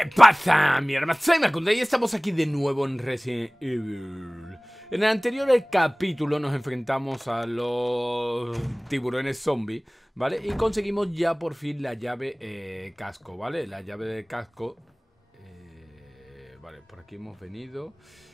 ¿Qué pasa, mi hermano? Soy Macunde y estamos aquí de nuevo en Resident Evil. En el anterior capítulo nos enfrentamos a los tiburones zombies, ¿vale? Y conseguimos ya por fin la llave eh, casco, ¿vale? La llave de casco. Eh, vale, por aquí hemos venido.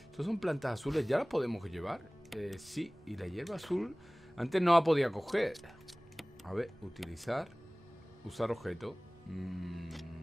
Estos son plantas azules, ¿ya las podemos llevar? Eh, sí, y la hierba azul antes no la podía coger. A ver, utilizar, usar objeto. Mmm...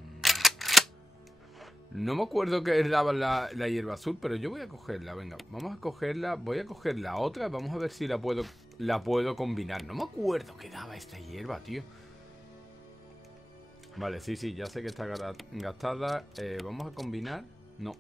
No me acuerdo que daba la, la, hierba azul, pero yo voy a cogerla, venga, vamos a cogerla, voy a coger la otra, vamos a ver si la puedo, la puedo combinar. No me acuerdo que daba esta hierba, tío. Vale, sí, sí, ya sé que está gastada. Eh, vamos a combinar. No.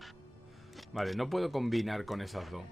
Vale, no puedo combinar con esas dos.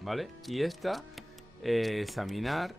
Vale, y esta, eh, examinar,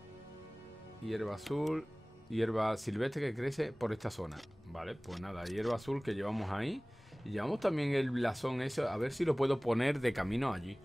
hierba azul, hierba silvestre que crece por esta zona. Vale, pues nada, hierba azul que llevamos ahí. Y llevamos también el blasón eso. A ver si lo puedo poner de camino allí.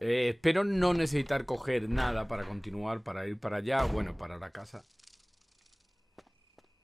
Eh, espero no necesitar coger nada para continuar, para ir para allá. Bueno, para la casa.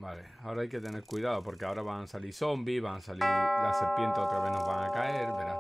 Vale, ahora hay que tener cuidado porque ahora van a salir zombies, van a salir las serpientes otra vez nos van a caer, verá.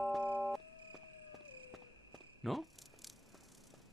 ¿No?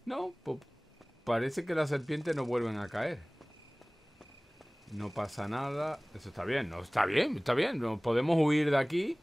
No, parece que las serpientes no vuelven a caer. No pasa nada. Eso está bien, no está bien, está bien. No, podemos huir de aquí.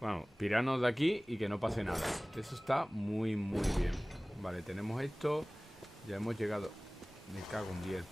Bueno, pirarnos de aquí y que no pase nada. Eso está muy, muy bien. Vale, tenemos esto. Ya hemos llegado. Me cago en 10.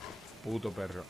Puto perro.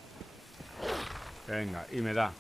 Venga, y me da.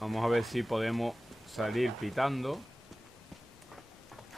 Vamos a ver si podemos salir pitando.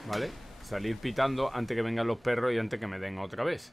¿Vale? Salir pitando antes que vengan los perros y antes que me den otra vez.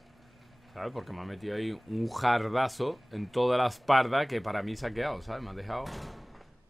¿Sabes? Porque me ha metido ahí un jardazo en toda la espalda que para mí se ha quedado, ¿sabes? Me ha dejado...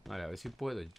Vale, a ver si puedo. Me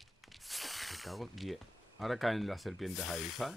cago 10. Ahora caen las serpientes ahí, ¿sabes?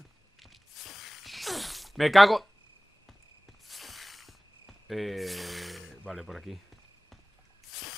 ¡Me cago! Eh, vale, por aquí.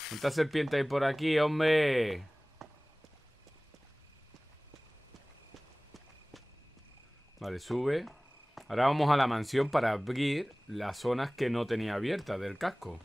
¿Cuántas serpientes hay por aquí, hombre? Vale, sube. Ahora vamos a la mansión para abrir las zonas que no tenía abiertas del casco.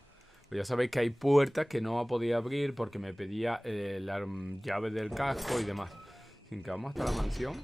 Pues ya sabéis que hay puertas que no podía abrir porque me pedía eh, la llave del casco y demás. Así que vamos hasta la mansión.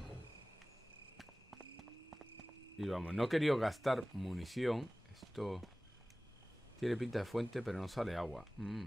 Y vamos, no he querido gastar munición. Esto tiene pinta de fuente, pero no sale agua. Mm,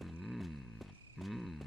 mm, mm.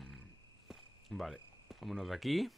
Vale, vámonos de aquí.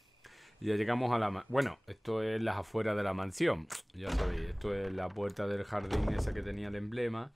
Ya llegamos a la... Bueno, esto es las afueras de la mansión. Ya sabéis, esto es la puerta del jardín esa que tenía el emblema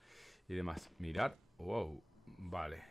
y demás. Mirad. Wow. Vale.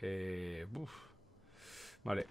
Eh, Vale.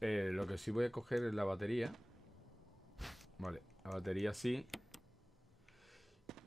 Eh, lo que sí voy a coger es la batería. Vale. La batería sí.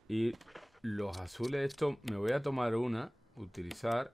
Y los azules esto me voy a tomar una. Utilizar.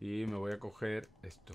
Y me voy a coger esto.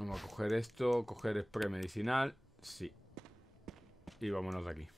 Vamos a coger esto, coger spray medicinal. Sí. Y vámonos de aquí.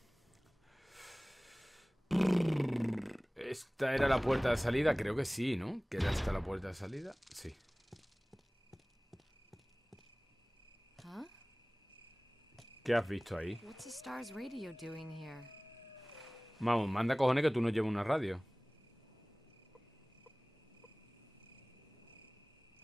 ¿Esta era la puerta de salida? Creo que sí, ¿no? ¿Que era esta la puerta de salida? Sí. ¿Qué has visto ahí? Vamos, manda cojones que tú no llevas una radio.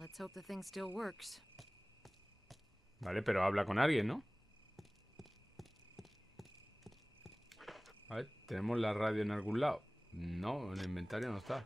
Let's hope the thing still works. Vale, pero habla con alguien, ¿no? A ver, ¿tenemos la radio en algún lado? No, en el inventario no está.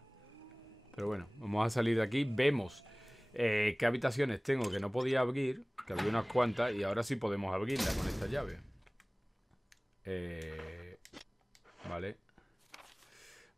Pero bueno, vamos a salir de aquí. Vemos eh, qué habitaciones tengo que no podía abrir. Que había unas cuantas y ahora sí podemos abrirla con esta llave. Eh, vale.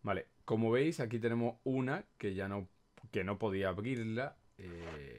Vale, como veis, aquí tenemos una que ya no, que no podía abrirla. Eh,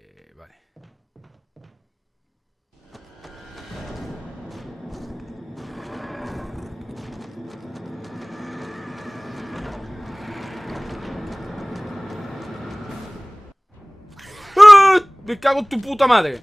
Me cago en tu puta madre.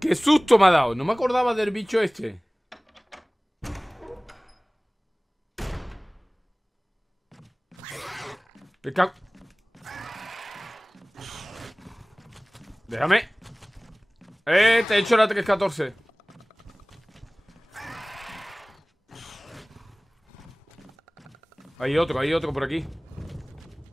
¡Qué susto me ha dado! No me acordaba del bicho este. Me cago... Déjame. Eh, te he hecho la 314. Hay otro, hay otro por aquí.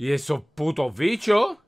¿Y esos putos bichos?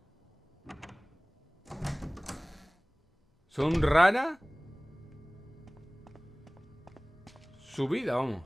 ¿Son ranas? Subida, vamos.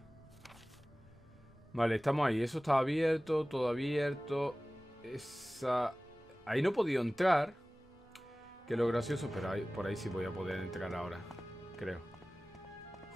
Vale, estamos ahí. Eso está abierto, todo abierto. Esa... Ahí no he podido entrar. Que lo gracioso Pero ahí, por ahí sí voy a poder entrar ahora Creo.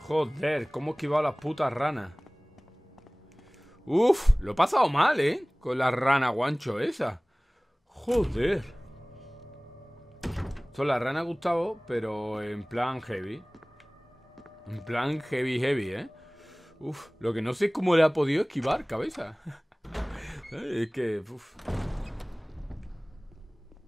Joder, cómo esquivado las putas ranas Uf, lo he pasado mal, ¿eh? Con la rana guancho esa Joder Son las ranas Gustavo Pero en plan heavy en plan heavy, heavy, ¿eh? Uf, lo que no sé es cómo le ha podido esquivar, cabeza. es que... Uf.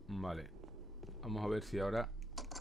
Vale. Vamos a ver si ahora...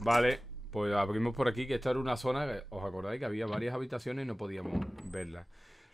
Vale, pues abrimos por aquí, que esta era una zona... ¿Os acordáis que había varias habitaciones y no podíamos verlas?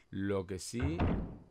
Lo que sí...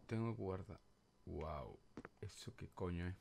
Tengo que guardar... Wow. ¿Eso qué coño es?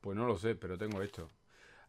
Pues no lo sé, pero tengo esto.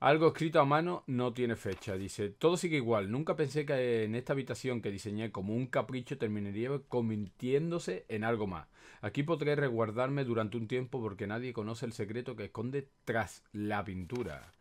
Algo escrito a mano no tiene fecha. Dice, todo sigue igual. Nunca pensé que en esta habitación que diseñé como un capricho terminaría convirtiéndose en algo más. Aquí podré resguardarme durante un tiempo porque nadie conoce el secreto que esconde tras la pintura.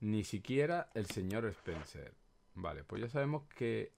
Ni siquiera el señor Spencer. Vale, pues ya sabemos que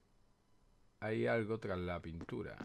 hay algo tras la pintura.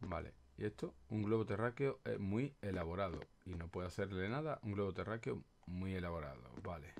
Vale, y esto, un globo terráqueo es muy elaborado. Y no puede hacerle nada, un globo terráqueo muy elaborado, vale.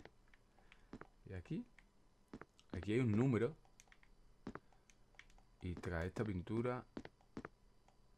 Y aquí, aquí hay un número. Y tras esta pintura,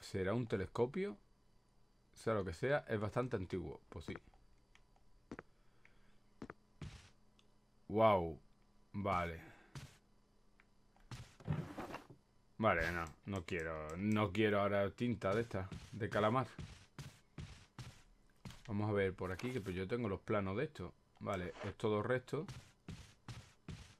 ¿será un telescopio? Sea lo que sea, es bastante antiguo, pues sí. Wow, vale. Vale, no, no quiero, no quiero ahora tinta de esta, de calamar. Vamos a ver por aquí, que pues yo tengo los planos de esto. Vale, es todo recto.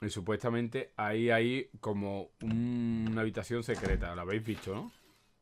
Y supuestamente ahí hay como una habitación secreta. Lo habéis visto, ¿no?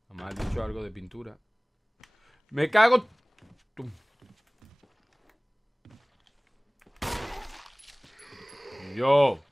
Además ha dicho algo de pintura. ¡Me cago! Yo.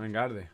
Venga, arde.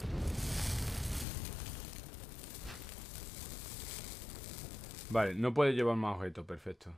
Vale, no puede llevar más objetos, perfecto.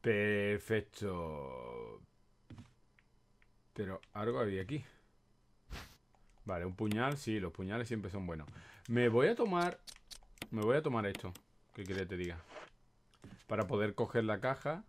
Perfecto. Pero algo había aquí. Vale, un puñal, sí, los puñales siempre son buenos. Me voy a tomar... Me voy a tomar esto. ¿Qué quieres que te diga? Para poder coger la caja.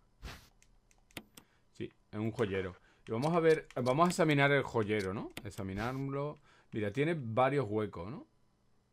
Sí, es un joyero. Y vamos a ver, vamos a examinar el joyero, ¿no? Examinarlo. Mira, tiene varios huecos, ¿no?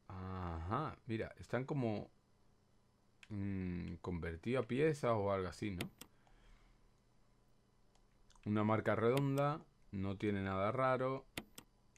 Ajá, mira, están como mmm, convertidos a piezas o algo así, ¿no? Una marca redonda, no tiene nada raro,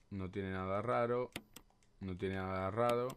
no tiene nada raro, no tiene nada raro.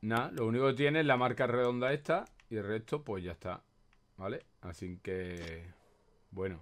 Nada, lo único que tiene es la marca redonda esta y el resto pues ya está, ¿vale? Así que... Bueno.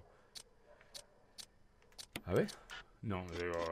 A ver. No,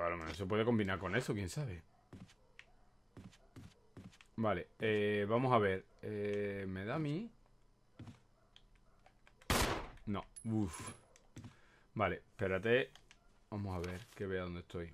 a lo mejor se puede combinar con eso, quién sabe. Vale, eh, vamos a ver. Eh, ¿Me da a mí? No, uff. Vale, espérate. Vamos a ver, que vea dónde estoy.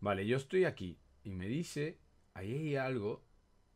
Vale, yo estoy aquí. Y me dice, ahí hay algo,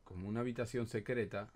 como una habitación secreta.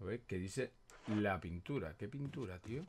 A ver, que dice la pintura. ¿Qué pintura, tío?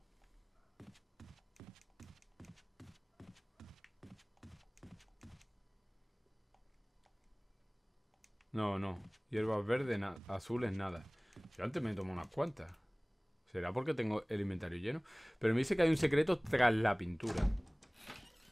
No, no. Hierbas verdes, azules, nada. Yo antes me tomo unas cuantas. ¿Será porque tengo el inventario lleno? Pero me dice que hay un secreto tras la pintura.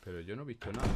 Pero yo no he visto nada.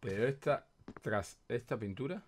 Pero esta tras esta pintura.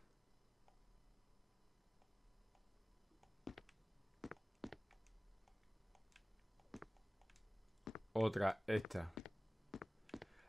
Otra, esta.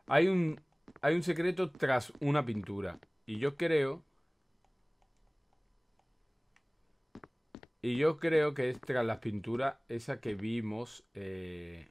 Hay un, hay un secreto tras una pintura. Y yo creo... Y yo creo que es tras las pinturas esa que vimos... Eh,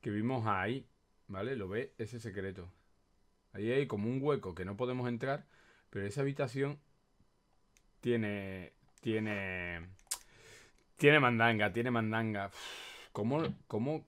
que vimos ahí, ¿vale? Lo ve ese secreto. Ahí hay como un hueco que no podemos entrar, pero esa habitación tiene... Tiene... Tiene mandanga, tiene mandanga. ¿Cómo, cómo,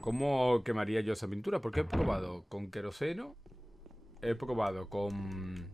cómo quemaría yo esa pintura? Porque he probado con queroseno. He probado con...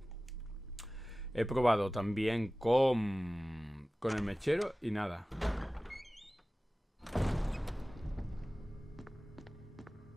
He probado también con... Con el mechero y nada.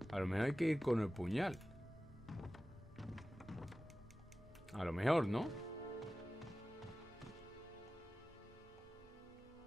A lo mejor hay que ir con el puñal. A lo mejor, ¿no?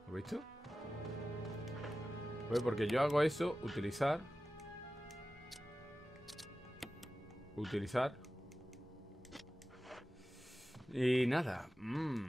¿Lo visto? Pues porque yo hago eso, utilizar. Utilizar. Y nada. Mm.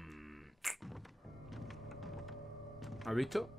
¿Has visto?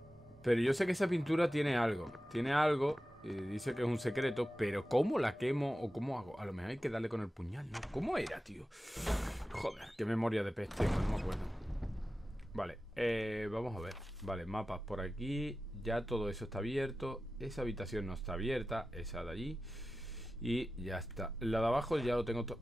Pero yo sé que esa pintura tiene algo. Tiene algo. Y dice que es un secreto. Pero ¿cómo la quemo o cómo hago? A lo mejor hay que darle con el puñal, ¿no? ¿Cómo era, tío? Joder, qué memoria de peste. No me acuerdo. Vale, eh, vamos a ver. Vale, mapas por aquí. Ya todo eso está abierto. Esa habitación no está abierta. Esa de allí. Y ya está. La de abajo ya lo tengo todo.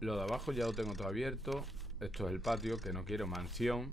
Lo de abajo ya lo tengo todo abierto. Esto es el patio, que no quiero. Mansión.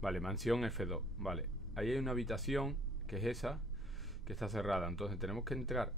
Vale, mansión F2. Vale, ahí hay una habitación, que es esa, que está cerrada. Entonces tenemos que entrar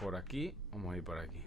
por aquí. Vamos a ir por aquí.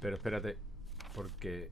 Pero espérate, porque,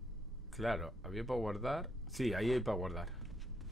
claro, había para guardar. Sí, ahí hay para guardar.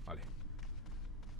Vale.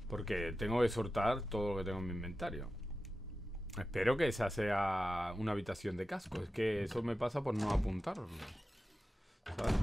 Porque tengo que soltar todo lo que tengo en mi inventario. Espero que esa sea una habitación de casco. Es que eso me pasa por no apuntarlo. ¿Sabes?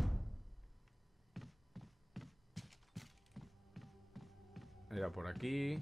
Era por aquí.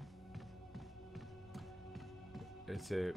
Ese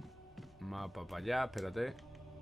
mapa para allá. Espérate.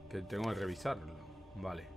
Que tengo que revisarlo. Vale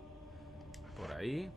por ahí.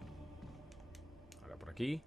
Ahora por aquí.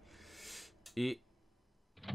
Y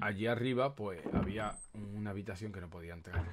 allí arriba, pues, había una habitación que no podía entrar.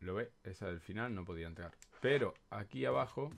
¿Lo ve? Esa del final no podía entrar. Pero aquí abajo...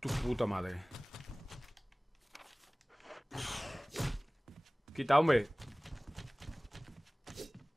Tu puta madre. Quita, hombre.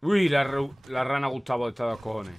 Uy, la, la rana Gustavo está de los cojones.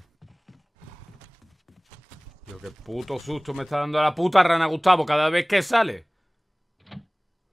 Qué puto susto me está dando la puta rana Gustavo cada vez que sale.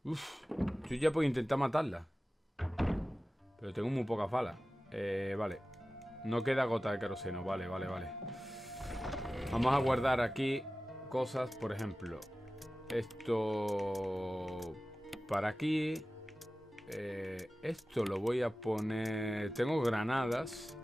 Uf, yo ya puedo intentar matarla. Pero tengo muy pocas balas. Eh, vale. No queda gota de queroseno. Vale, vale, vale. Vamos a guardar aquí cosas. Por ejemplo, esto para aquí. Eh, esto lo voy a poner... Tengo granadas.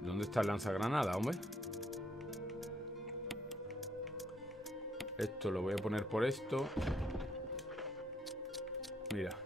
¿Dónde está el lanzagranada, hombre? Esto lo voy a poner por esto. Mira.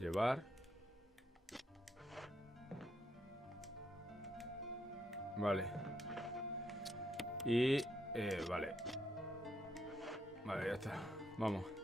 Llevar. Vale. Y... Eh, vale. Vale, ya está. Vamos.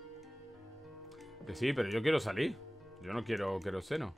Que sí, pero yo quiero salir. Yo no quiero queroseno.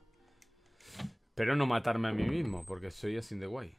Pero no matarme a mí mismo, porque soy así de guay.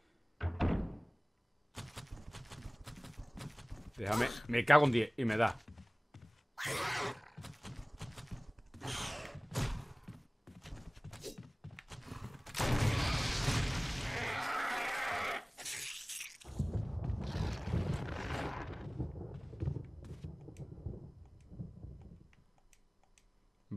Déjame, me cago en 10 y me da.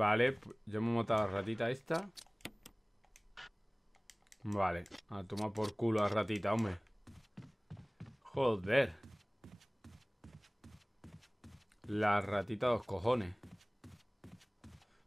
Vale, ya hemos matado a la ratita esta Vale, a tomar por culo a ratita, hombre Joder la ratita de los cojones.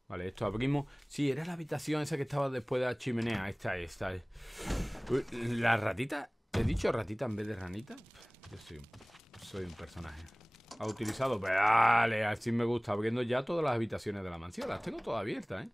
Vale, esto abrimos. Sí, era la habitación esa que estaba después de la chimenea. Esta, esta. La ratita. ¿He dicho ratita en vez de ranita? Yo soy un, soy un personaje. Ha utilizado. Vale, así me gusta. Abriendo ya todas las habitaciones de la mansión. Las tengo todas abiertas, ¿eh?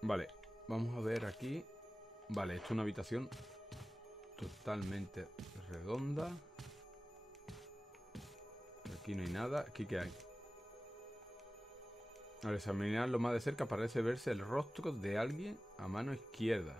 Vale, vamos a ver aquí. Vale, esto es una habitación totalmente redonda. Aquí no hay nada. ¿Aquí qué hay? Al examinarlo más de cerca parece verse el rostro de alguien a mano izquierda.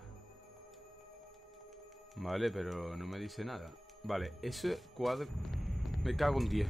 Vale, pero no me dice nada. Vale, ese cuadro... Me cago en 10.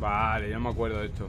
Vale, ya me acuerdo de esto.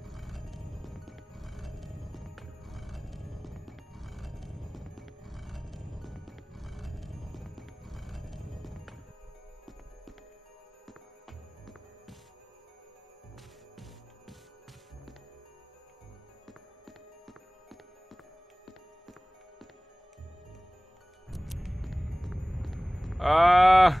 Ah.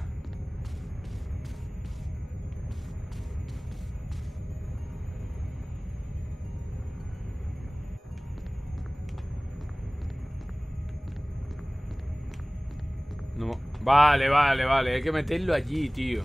No. Vale, vale, vale. Hay que meterlo allí, tío.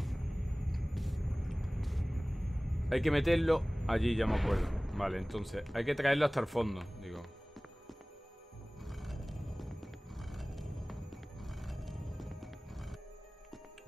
Hay que meterlo allí, ya me acuerdo. Vale, entonces hay que traerlo hasta el fondo,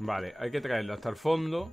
Vale, hay que traerlo hasta el fondo.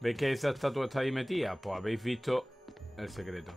¿Veis que esa estatua está ahí metida? Pues habéis visto el secreto.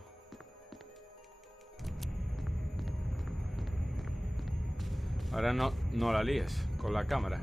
Ahora no, no la líes con la cámara.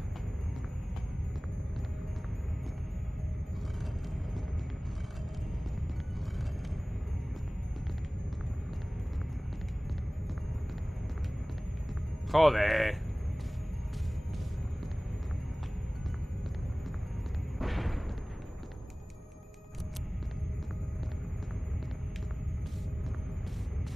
Joder.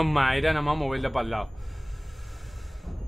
Era nada más moverla para el lado.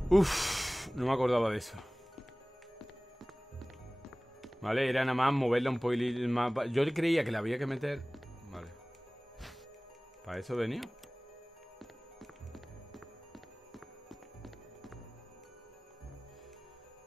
Uf, no me acordaba de eso. Vale, era nada más moverla un poquito más. Yo creía que la había que meter. Vale. ¿Para eso venía?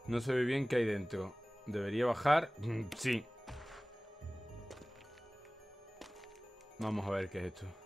No se ve bien qué hay dentro. ¿Debería bajar? Mm, sí. Vamos a ver qué es esto.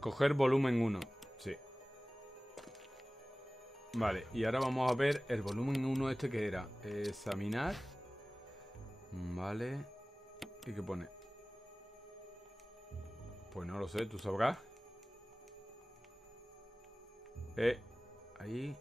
Coger volumen 1. Sí. Vale, y ahora vamos a ver el volumen 1 este que era. Examinar. Vale. ¿Y qué pone? Pues no lo sé, tú sabrás. Eh, ahí.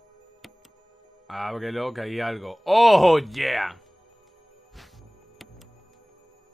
Ábrelo, que hay algo. ¡Oh, yeah!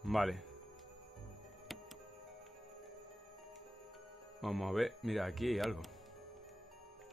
Vale. Vamos a ver. Mira, aquí hay algo.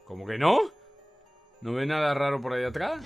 ¿Cómo que no? ¿No ve nada raro por ahí atrás?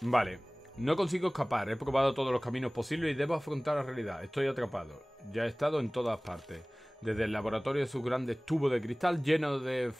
Vale. No consigo escapar. He probado todos los caminos posibles y debo afrontar la realidad. Estoy atrapado. Ya he estado en todas partes. Desde el laboratorio de sus grandes tubos de cristal llenos de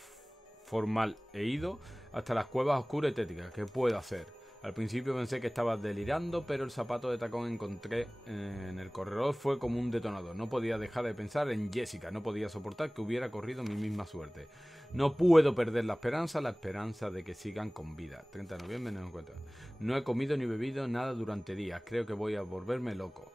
formal e ido hasta las cuevas oscuras y tétricas. ¿Qué puedo hacer? Al principio pensé que estaba delirando, pero el zapato de tacón encontré en el corredor fue como un detonador. No podía dejar de pensar en Jessica, no podía soportar que hubiera corrido mi misma suerte. No puedo perder la esperanza, la esperanza de que sigan con vida. 30 de noviembre, no encuentro. No he comido ni bebido nada durante días, creo que voy a volverme loco.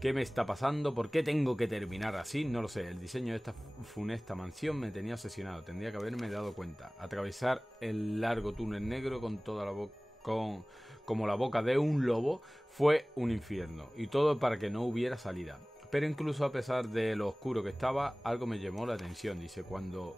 ¿Qué me está pasando? ¿Por qué tengo que terminar así? No lo sé. El diseño de esta funesta mansión me tenía obsesionado. Tendría que haberme dado cuenta. Atravesar el largo túnel negro con toda la boca con, como la boca de un lobo, fue un infierno. Y todo para que no hubiera salida. Pero incluso a pesar de lo oscuro que estaba, algo me llamó la atención. Dice, cuando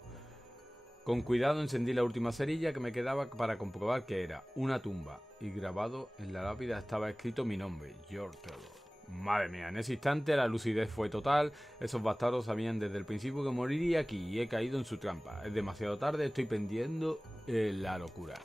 con cuidado encendí la última cerilla que me quedaba para comprobar que era una tumba. Y grabado en la lápida estaba escrito mi nombre, George. Madre mía, en ese instante la lucidez fue total. Esos bastardos sabían desde el principio que moriría aquí y he caído en su trampa. Es demasiado tarde, estoy pendiendo eh, la locura.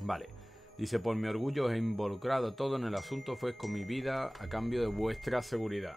Vale. Dice, por mi orgullo he involucrado todo en el asunto, fue con mi vida a cambio de vuestra seguridad.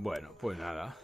Bueno, pues nada.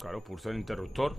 Claro, pulsa el interruptor.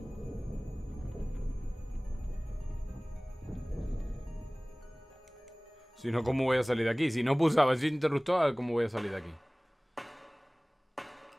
Si no, ¿cómo voy a salir de aquí? Si no pulsaba ese interruptor, ¿cómo voy a salir de aquí?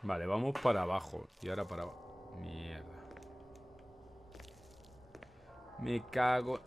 Vale, vamos para abajo. Y ahora para abajo. Mierda. Me cago.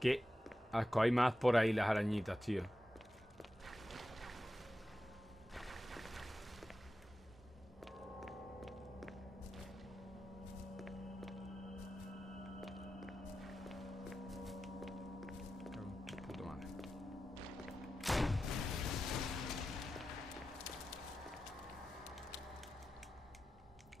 ¿Qué? Asco, hay más por ahí las arañitas, tío.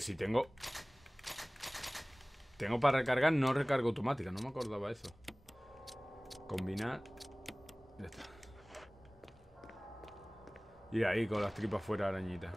Si tengo... Tengo para recargar, no recargo automática. No me acordaba eso. Combinar. Ya está. Y ahí con las tripas fuera arañita.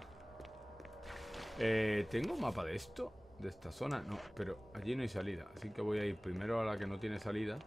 Eh, ¿Tengo mapa de esto? De esta zona. No, pero allí no hay salida. Así que voy a ir primero a la que no tiene salida.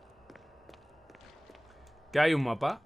¿Que hay un mapa?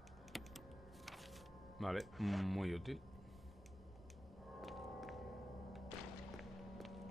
Vale, muy útil.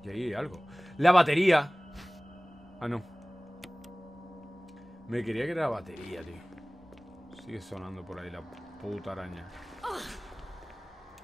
Y ahí hay algo. ¡La batería! Ah, no. Me quería que era la batería, tío. Sigue sonando por ahí la puta araña.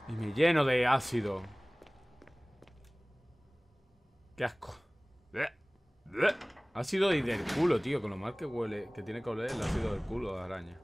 Y me lleno de ácido. Qué asco. Ácido y del culo, tío. Con lo mal que huele, que tiene que oler el ácido del culo de araña.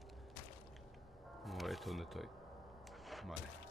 Vamos a ver esto donde estoy. Vale.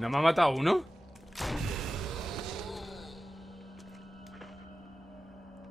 ¿No me ha matado uno?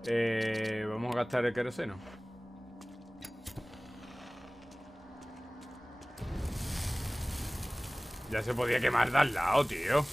Eh, vamos a gastar el queroseno. Ya se podía quemar de al lado, tío.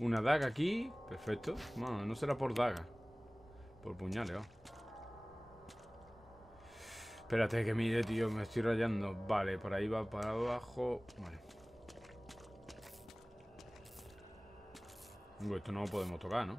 Una daga aquí. Perfecto. Bueno, no será por daga. Por puñales, Espérate que mire, tío, me estoy rayando. Vale, por ahí va para abajo. Vale. Esto no lo podemos tocar, ¿no?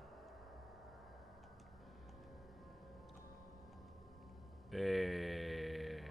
Eh...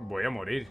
Voy a morir.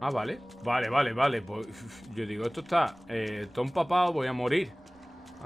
Ah, vale. Vale, vale, vale. Pues, Yo digo, esto está eh, Todo empapado, voy a morir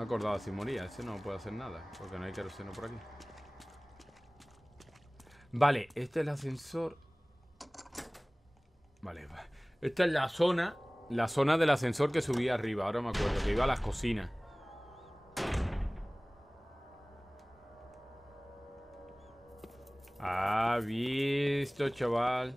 acordado si moría. Ese no puede hacer nada. Porque no hay queroseno por aquí. Vale, este es el ascensor. Vale, esta es la zona. La zona del ascensor que subía arriba. Ahora me acuerdo. Que iba a las cocinas. Ah, visto, chaval.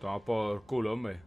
Toma por culo, hombre.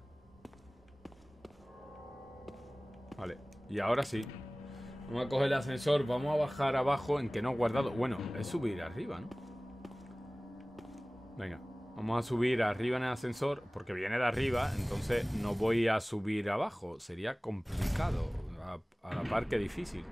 Vale, y ahora sí. Vamos a coger el ascensor, vamos a bajar abajo en que no he guardado. Bueno, es subir arriba, ¿no? Venga, vamos a subir arriba en el ascensor porque viene de arriba, entonces no voy a subir abajo. Sería complicado, a, a la par que difícil.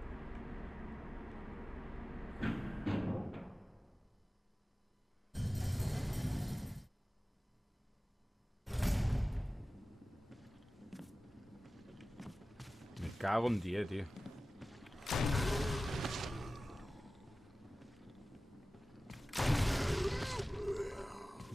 Cago en 10, tío.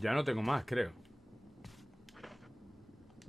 Ya no tengo más, creo.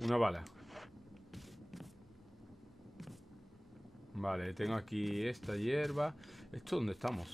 Una bala. Vale, tengo aquí esta hierba. ¿Esto dónde estamos?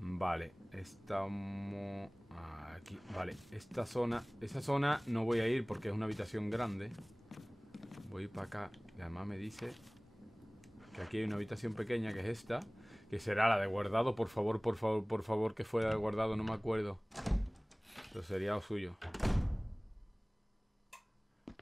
Vale, estamos... Aquí, vale, esta zona... Esa zona no voy a ir porque es una habitación grande. Voy para acá y además me dice que aquí hay una habitación pequeña que es esta. Que será la de guardado. Por favor, por favor, por favor, que fuera de guardado. No me acuerdo. Pero sería lo suyo.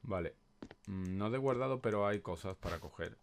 Vale. Mm, no de guardado, pero hay cosas para coger.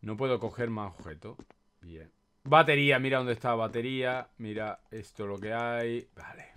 No puedo coger más objetos. Bien. Batería, mira dónde está batería. Mira esto lo que hay. Vale.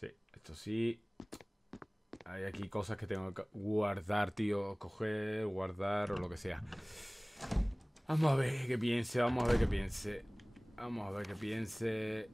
Sí, esto sí. Hay aquí cosas que tengo que guardar, tío. Coger, guardar o lo que sea. Vamos a ver qué piense, vamos a ver qué piense. Vamos a ver qué piense.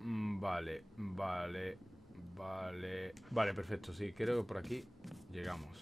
Mm, vale, vale, vale. Vale, perfecto, sí. Creo que por aquí llegamos.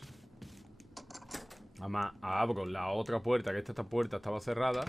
Además, abro la otra puerta, que esta, esta puerta estaba cerrada.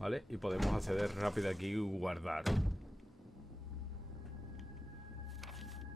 ¿Vale? Y podemos acceder rápido aquí y guardar.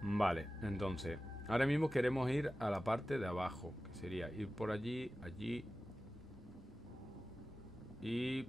Vale, entonces, ahora mismo queremos ir a la parte de abajo, que sería ir por allí, allí y...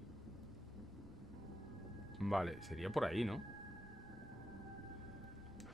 Vale, sería por ahí, ¿no?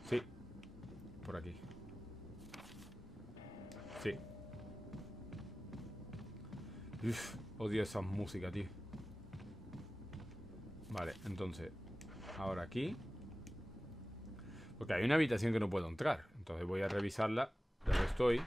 Sí, por aquí. Sí. Uf, odio esa música, tío. Vale, entonces, ahora aquí. Porque hay una habitación que no puedo entrar. Entonces voy a revisarla. Ya que estoy.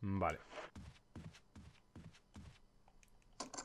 Vale.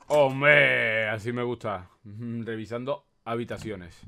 ¡Hombre! Así me gusta. Revisando habitaciones.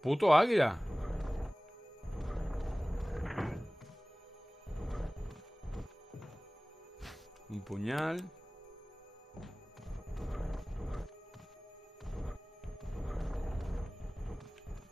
Puto águila. Un puñal.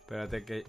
Espérate que...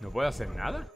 ¿No puedo hacer nada?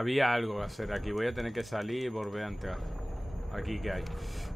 Había algo que hacer aquí. Voy a tener que salir y volver a entrar. Aquí que hay.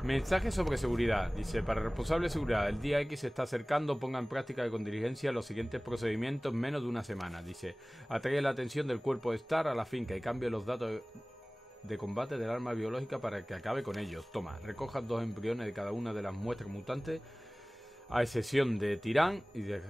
Mensaje sobre seguridad. Dice, para responsable de seguridad, el día X se está acercando, ponga en práctica con diligencia los siguientes procedimientos en menos de una semana. Dice, atrae la atención del cuerpo de Star a la finca y cambie los datos de combate del arma biológica para que acabe con ellos. Toma, recoja dos embriones de cada una de las muestras mutantes, a excepción de Tirán y de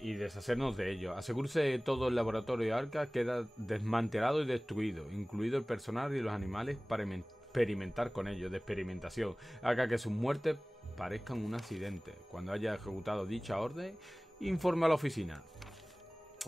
y deshacernos de ellos. Asegúrese de todo el laboratorio de Arca queda desmantelado y destruido, incluido el personal y los animales para experimentar con ellos, de experimentación. Haga que sus muertes parezcan un accidente. Cuando haya ejecutado dicha orden, informe a la oficina.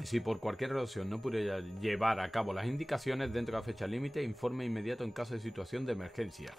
Si por cualquier razón no pudiera llevar a cabo las indicaciones dentro de la fecha límite, informe inmediato en caso de situación de emergencia.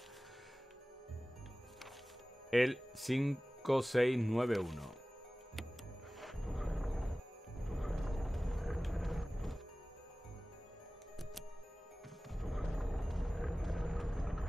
El 5691.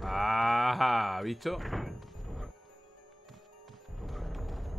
Ajá, ¿visto?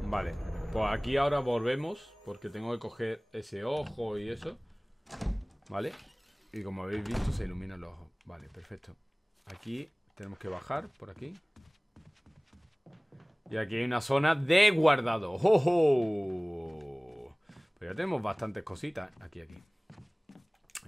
Vale Pues aquí ahora volvemos Porque tengo que coger ese ojo y eso Vale Y como habéis visto se iluminan los ojos. Vale, perfecto. Aquí tenemos que bajar por aquí. Y aquí hay una zona de guardado. ¡Oh! Pues ya tenemos bastantes cositas. Aquí, aquí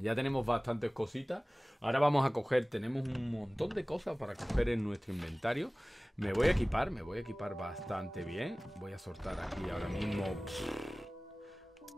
Ya tenemos bastantes cositas Ahora vamos a coger, tenemos un montón de cosas para coger en nuestro inventario. Me voy a equipar, me voy a equipar bastante bien. Voy a soltar aquí ahora mismo.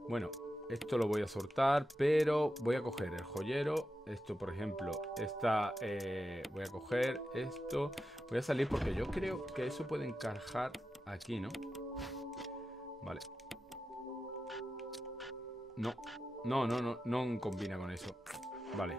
Bueno, esto lo voy a soltar, pero voy a coger el joyero. Esto, por ejemplo, está... Eh, voy a coger esto. Voy a salir porque yo creo que eso puede encajar aquí, ¿no? Vale. No, no, no, no, no combina con eso. Vale.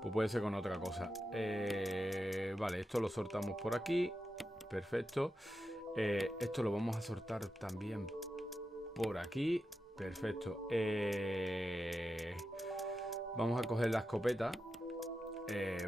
Pues puede ser con otra cosa. Eh, vale, esto lo sortamos por aquí. Perfecto. Eh, esto lo vamos a sortar también por aquí. Perfecto. Eh, vamos a coger la escopeta.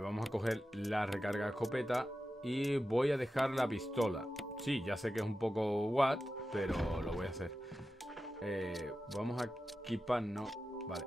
vamos a coger la recarga de escopeta. Y voy a dejar la pistola. Sí, ya sé que es un poco watt, pero lo voy a hacer. Vamos a equiparnos. Vale.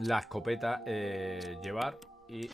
La escopeta eh, llevar y...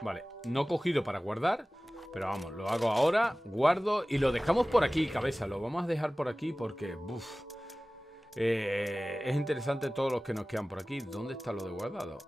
Vale, no cogido para guardar Pero vamos, lo hago ahora Guardo y lo dejamos por aquí, cabeza. Lo vamos a dejar por aquí porque... Eh, es interesante todos los que nos quedan por aquí. ¿Dónde está lo de guardado?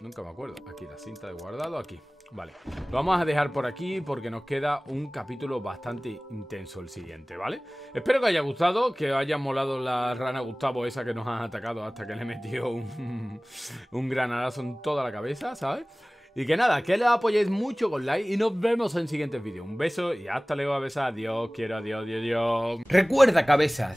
Nunca me acuerdo. Aquí, la cinta de guardado, aquí Vale, lo vamos a dejar por aquí porque nos queda un capítulo bastante intenso el siguiente, ¿vale? Espero que haya gustado, que haya molado la rana Gustavo esa que nos ha atacado hasta que le metió un, un en toda la cabeza, ¿sabes? Y que nada, que le apoyéis mucho con like y nos vemos en siguientes vídeos. Un beso y hasta luego, cabeza. Adiós, quiero, adiós, adiós, adiós. Recuerda, cabeza,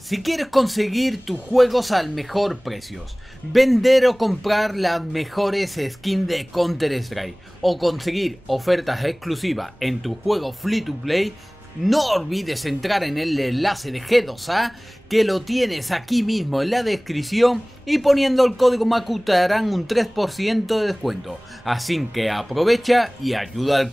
si quieres conseguir tus juegos al mejor precios, vender o comprar las mejores skins de Counter-Strike o conseguir ofertas exclusivas en tu juego free to play, no olvides entrar en el enlace de G2A que lo tienes aquí mismo en la descripción y poniendo el código MACU te darán un 3% de descuento. Así que aprovecha y ayuda al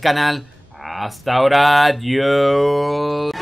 canal. Hasta ahora, adiós.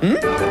¿Mm?